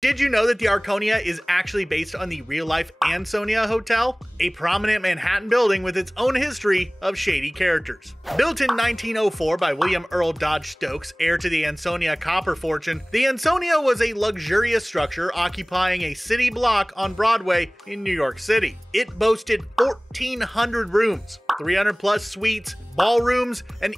Did you know that the Arconia is actually based on the real life Ansonia Hotel? A prominent Manhattan building with its own history of shady characters. Built in 1904 by William Earl Dodge Stokes, heir to the Ansonia copper fortune, the Ansonia was a luxurious structure occupying a city block on Broadway in New York City. It boasted 1,400 rooms, 300 plus suites, ballrooms, and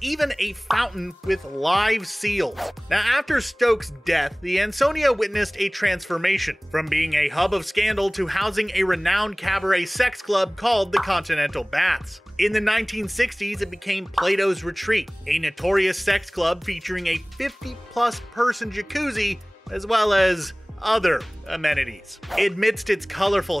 even a fountain with live seals. Now, after Stokes' death, the Ansonia witnessed a transformation from being a hub of scandal to housing a renowned cabaret sex club called the Continental Baths. In the 1960s, it became Plato's Retreat, a notorious sex club featuring a 50 plus person jacuzzi as well as other amenities. Amidst its colorful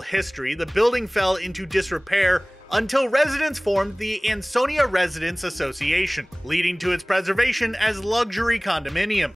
history, the building fell into disrepair until residents formed the Ansonia Residents Association, leading to its preservation as luxury condominiums.